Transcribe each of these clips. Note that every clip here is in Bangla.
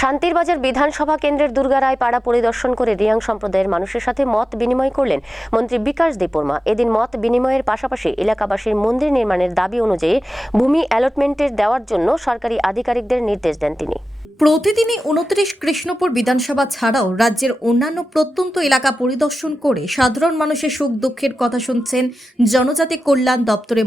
শান্তিরবাজার বিধানসভা কেন্দ্রের দুর্গা রায় পাড়া পরিদর্শন করে রিয়াং সম্প্রদায়ের মানুষের সাথে মত বিনিময় করলেন মন্ত্রী বিকাশ দেববর্মা। এদিন মত বিনিময়ের পাশাপাশি এলাকাবাসীর মন্দির নির্মাণের দাবি অনুযায়ী ভূমি অ্যালটমেন্টের দেওয়ার জন্য সরকারি আধিকারিকদের নির্দেশ দেন তিনি। প্রতিদিনই উনত্রিশ কৃষ্ণপুর বিধানসভা ছাড়াও রাজ্যের অন্যান্য প্রত্যন্ত এলাকা পরিদর্শন করে সাধারণ মানুষের সুখ দুঃখের কথা শুনছেন জনজাতি কল্যাণ দপ্তরের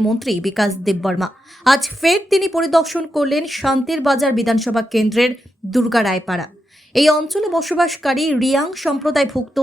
মন্ত্রী বিকাশ দেববর্মা। আজ ফের তিনি পরিদর্শন করলেন শান্তির বাজার বিধানসভা কেন্দ্রের দুর্গা রায়পাড়া। এই অঞ্চলে বসবাসকারী রিয়াং সম্প্রদায়ভুক্ত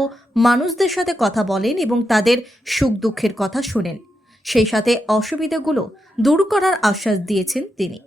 মানুষদের সাথে কথা বলেন এবং তাদের সুখ দুঃখের কথা শোনেন। সেই সাথে অসুবিধাগুলো দূর করার আশ্বাস দিয়েছেন তিনি।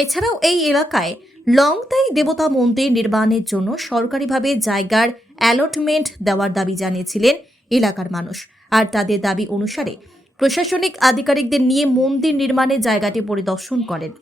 এছাড়াও এই এলাকায় লংতাই দেবতা মন্দির নির্মাণের জন্য সরকারিভাবে জায়গার অ্যালটমেন্ট দেওয়ার দাবি জানিয়েছিলেন এলাকার মানুষ। আর তাদের দাবি অনুসারে প্রশাসনিক আধিকারিকদের নিয়ে মন্দির নির্মাণের জায়গাটি পরিদর্শন করেন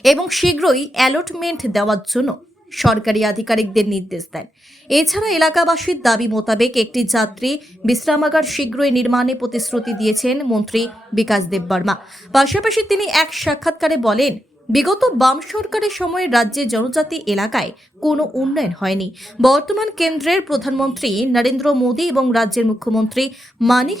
এবং শীঘ্রই অ্যালটমেন্ট দেওয়ার জন্য সরকারি আধিকারিকদের নির্দেশ দেন। এছাড়া এলাকাবাসীর দাবি মোতাবেক একটি যাত্রী বিশ্রামাগার শীঘ্রই নির্মাণে প্রতিশ্রুতি দিয়েছেন মন্ত্রী বিকাশ দেববর্মা। পাশাপাশি তিনি এক সাক্ষাৎকারে বলেন বিগত বাম সরকারের সময় রাজ্যে জনজাতি এলাকায় কোনো উন্নয়ন হয়নি। বর্তমান কেন্দ্রের প্রধানমন্ত্রী নরেন্দ্র মোদী এবং রাজ্যের মুখ্যমন্ত্রী মানিক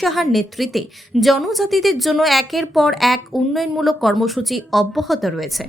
সাহার নেতৃত্বে জনজাতিদের জন্য একের পর এক উন্নয়নমূলক কর্মসূচি অব্যাহত রয়েছে।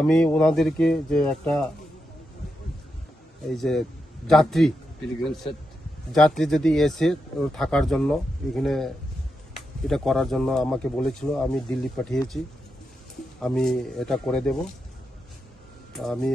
আমি ওনাদেরকে যে একটা এই যে যাত্রী যাত্রী যদি এসে থাকার জন্য এখানে এটা করার জন্য আমাকে বলেছিল আমি দিল্লি পাঠিয়েছি। আমি এটা করে দেব। আমি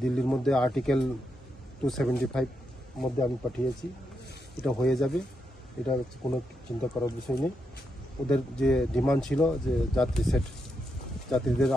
দিল্লির মধ্যে আর্টিকেল টু সেভেন্টি ফাইভ মধ্যে আমি পাঠিয়েছি। এটা হয়ে যাবে। এটা কোনো চিন্তা করার বিষয় নেই। ওদের যে ডিমান্ড ছিল যে যাত্রী সেট যাত্রীদের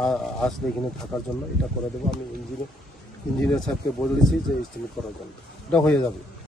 আসলে এখানে থাকার জন্য এটা করে দেবো। আমি ইঞ্জিনিয়ার ইঞ্জিনিয়ার সাহেবকে বলেছি যে এস্টিমেট করার জন্য। এটা হয়ে যাবে।